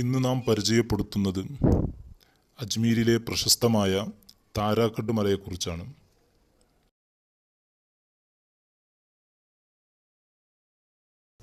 ഇന്ന് നാം പരിചയപ്പെടുത്തുന്നത് അജ്മീരിലെ പ്രശസ്തമായ താരാക്കട്ട് മലയെക്കുറിച്ചാണ്.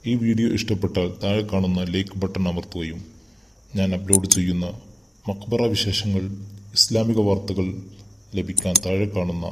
ഈ വീഡിയോ ഇഷ്ടപ്പെട്ടാൽ താഴെ കാണുന്ന ലൈക്ക് ബട്ടൺ അമർത്തുകയും ഞാൻ അപ്ലോഡ് ചെയ്യുന്ന മക്ബറ വിശേഷങ്ങൾ ഇസ്ലാമിക വാർത്തകൾ ലഭിക്കാൻ താഴെ കാണുന്ന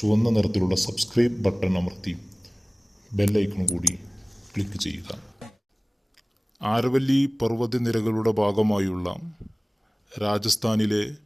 ചുവന്ന നിറത്തിലുള്ള സബ്സ്ക്രൈബ് ബട്ടൺ അമർത്തി ബെല്ലൈക്കൺ കൂടി ക്ലിക്ക് ചെയ്യുക. ആരവല്ലി പർവതനിരകളുടെ ഭാഗമായുള്ള രാജസ്ഥാനിലെ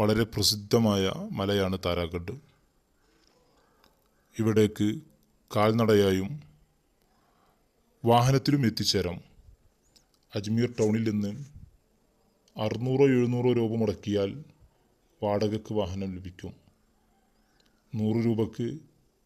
വളരെ പ്രസിദ്ധമായ മലയാണ് താരാഗഡ്. ഇവിടേക്ക് കാൽനടയായും വാഹനത്തിലും എത്തിച്ചേരാം. അജ്മീർ ടൗണിൽ നിന്ന് അറുന്നൂറോ എഴുന്നൂറോ രൂപ മുടക്കിയാൽ വാടകയ്ക്ക് വാഹനം ലഭിക്കും. നൂറ് രൂപയ്ക്ക്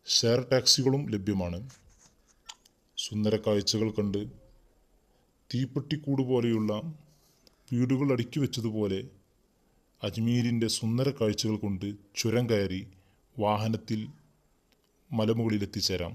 ഷെയർ ടാക്സികളും ലഭ്യമാണ്. സുന്ദര കാഴ്ചകൾ കണ്ട് തീപ്പെട്ടിക്കൂട് പോലെയുള്ള വീടുകൾ അടുക്കി വെച്ചതുപോലെ അജ്മീരിന്റെ സുന്ദര കാഴ്ചകൾ കൊണ്ട് ചുരം കയറി വാഹനത്തിൽ മലമുകളിലെത്തിച്ചേരാം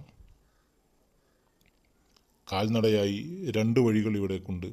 കാൽനടയായി രണ്ട് വഴികൾ ഇവിടേക്കുണ്ട്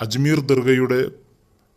അജ്മീർ ദർഗയുടെ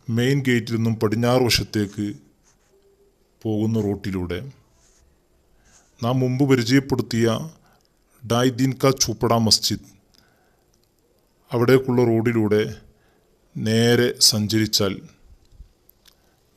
മെയിൻ ഗേറ്റിൽ നിന്നും പടിഞ്ഞാറ് വശത്തേക്ക് പോകുന്ന റൂട്ടിലൂടെ നാം മുമ്പ് പരിചയപ്പെടുത്തിയ ഡായ്ദീൻ കാ ചൂപ്പട മസ്ജിദ് അവിടേക്കുള്ള റോഡിലൂടെ നേരെ സഞ്ചരിച്ചാൽ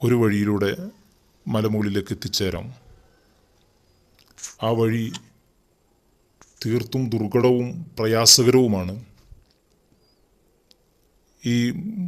ഒരു വഴിയിലൂടെ മലമുകളിലേക്ക് എത്തിച്ചേരാം. ആ വഴി തീർത്തും ദുർഘടവും പ്രയാസകരവുമാണ്. ഈ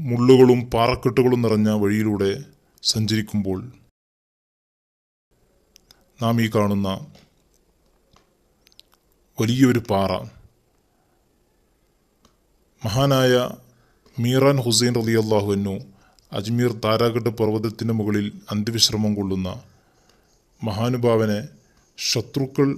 മുള്ളുകളും പാറക്കെട്ടുകളും നിറഞ്ഞ വഴിയിലൂടെ സഞ്ചരിക്കുമ്പോൾ നാം ഈ കാണുന്ന വലിയൊരു പാറ മഹാനായ മീറാൻ ഹുസൈൻ റലി അള്ളാഹുവിനു അജ്മീർ താരാഗഡ് പർവതത്തിന് മുകളിൽ അന്ത്യവിശ്രമം കൊള്ളുന്ന മഹാനുഭാവനെ ശത്രുക്കൾ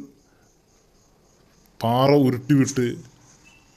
പാറ ഉരുട്ടിവിട്ട്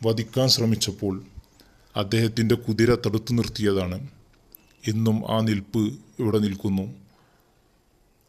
വധിക്കാൻ ശ്രമിച്ചപ്പോൾ അദ്ദേഹത്തിന്റെ കുതിര തടുത്തു നിർത്തിയതാണ്. ഇന്നും ആ നിൽപ്പ് ഇവിടെ നിൽക്കുന്നു.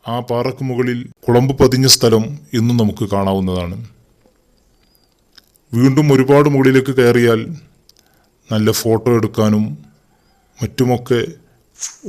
ആ പാറക്ക് മുകളിൽ കുളമ്പ് പതിഞ്ഞ സ്ഥലം ഇന്നും നമുക്ക് കാണാവുന്നതാണ്. വീണ്ടും ഒരുപാട് മുകളിലേക്ക് കയറിയാൽ നല്ല ഫോട്ടോ എടുക്കാനും മറ്റുമൊക്കെ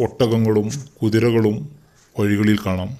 ഒട്ടകങ്ങളും കുതിരകളും വഴികളിൽ കാണാം.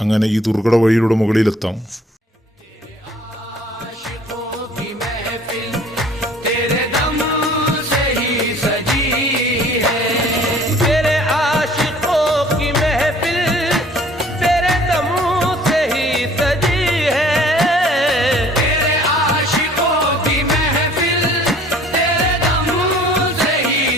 അങ്ങനെ ഈ ദുർഘട വഴിയിലൂടെ മുകളിലെത്താം.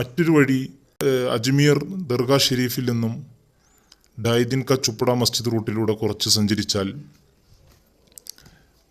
മറ്റൊരു വഴി അജ്മീർ ദർഗാ ഷെരീഫിൽ നിന്നും ഡൈദിൻ ക ചുപ്പട മസ്ജിദ് റൂട്ടിലൂടെ കുറച്ച് സഞ്ചരിച്ചാൽ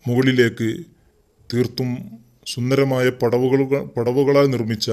മുകളിലേക്ക് തീർത്തും സുന്ദരമായ പടവുകൾ പടവുകളാൽ നിർമ്മിച്ച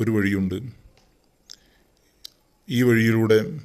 ഒരു വഴിയുണ്ട്. ഈ വഴിയിലൂടെ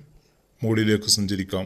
മുകളിലേക്ക് സഞ്ചരിക്കാം.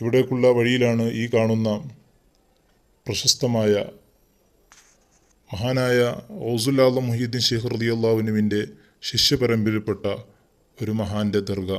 ഇവിടേക്കുള്ള വഴിയിലാണ് ഈ കാണുന്ന പ്രശസ്തമായ മഹാനായ ഓസുല്ലാല മുഹീദ്ദീൻ ഷെയ്ഖ് റതി അള്ളാഹുനുവിന്റെ ശിഷ്യപരമ്പരയിൽപ്പെട്ട ഒരു മഹാന്റെ ദർഗ.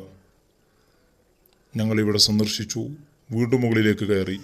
ഞങ്ങളിവിടെ സന്ദർശിച്ചു വീട്ടുമുകളിലേക്ക് കയറി.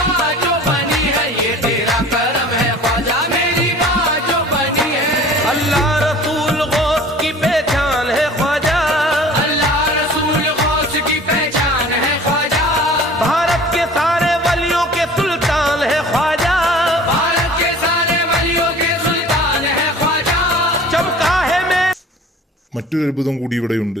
മറ്റൊരു അത്ഭുതം കൂടി ഇവിടെയുണ്ട്.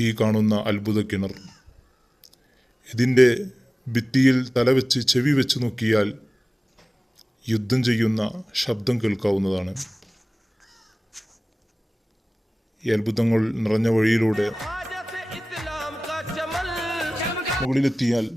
ഈ കാണുന്ന അത്ഭുത കിണർ. ഇതിന്റെ ഭിത്തിയിൽ തലവെച്ച് ചെവി വെച്ച് നോക്കിയാൽ യുദ്ധം ചെയ്യുന്ന ശബ്ദം കേൾക്കാവുന്നതാണ്. ഈ അത്ഭുതങ്ങൾ നിറഞ്ഞ വഴിയിലൂടെ മുകളിലെത്തിയാൽ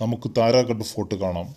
നമുക്ക് താരാഗഡ് ഫോർട്ട് കാണാം.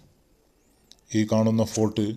ഈ കാണുന്ന ഫോർട്ട്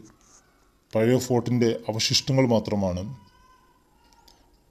പഴയ ഫോർട്ടിന്റെ അവശിഷ്ടങ്ങൾ മാത്രമാണ്.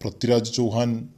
പൃഥ്വിരാജ് ചൗഹാൻ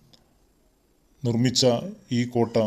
നിർമ്മിച്ച ഈ കോട്ട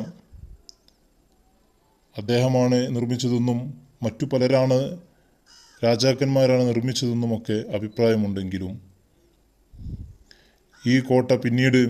അദ്ദേഹമാണ് നിർമ്മിച്ചതെന്നും മറ്റു പലരാണ് രാജാക്കന്മാരാണ് നിർമ്മിച്ചതെന്നുമൊക്കെ അഭിപ്രായമുണ്ടെങ്കിലും ഈ കോട്ട പിന്നീട്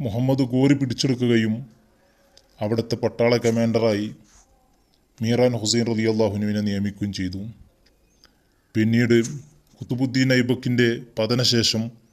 മുഹമ്മദ് ഗോരി പിടിച്ചെടുക്കുകയും അവിടുത്തെ പട്ടാള കമാൻഡറായി മീറാൻ ഹുസൈൻ റലി അള്ളാഹുനുവിനെ നിയമിക്കുകയും ചെയ്തു. പിന്നീട് കുത്തുബുദ്ദീൻ ഐബക്കിന്റെ പതനശേഷം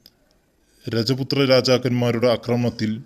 രജപുത്ര രാജാക്കന്മാരുടെ ആക്രമണത്തിൽ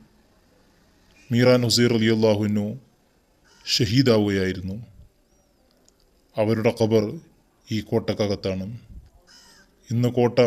മീറാൻ ഹുസൈർ അലി അള്ളാഹുനു ഷഹീദാവുകയായിരുന്നു. അവരുടെ ഖബർ ഈ കോട്ടക്കകത്താണ്. ഇന്ന് കോട്ട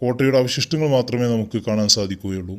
കോട്ടയുടെ അവശിഷ്ടങ്ങൾ മാത്രമേ നമുക്ക് കാണാൻ സാധിക്കുകയുള്ളൂ.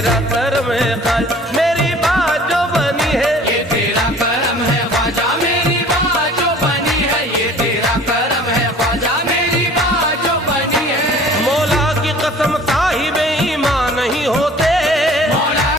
तेरा कर्म है ख्वाजा मेरी बात जो बनी है ये तेरा करम है ख्वाजा मेरी बात जो बनी है ये तेरा करम है ख्वाजा मेरी बात जो बनी है मौला की कसम साहिब ईमान नहीं होते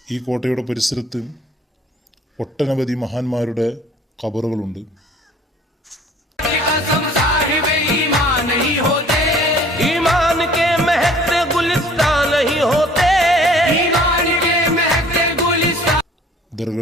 ഈ കോട്ടയുടെ പരിസരത്ത് ഒട്ടനവധി മഹാന്മാരുടെ ഖബറുകളുണ്ട്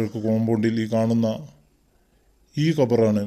ദർഗകൾക്ക് കോമ്പൗണ്ടിൽ ഈ കാണുന്ന ഈ കബറാണ്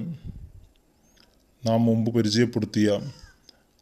നാം മുമ്പ് പരിചയപ്പെടുത്തിയ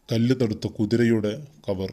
കല്ല് തടുത്ത കുതിരയുടെ ഖബർ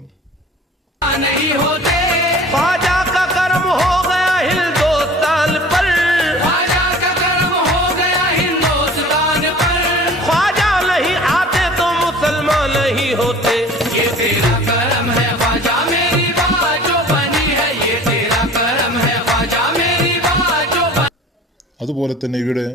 അതുപോലെ തന്നെ ഇവിടെ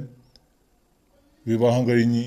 വിവാഹം കഴിഞ്ഞ്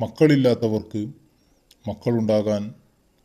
മക്കളില്ലാത്തവർക്ക് മക്കളുണ്ടാകാൻ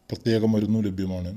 പ്രത്യേക മരുന്നും ലഭ്യമാണ്.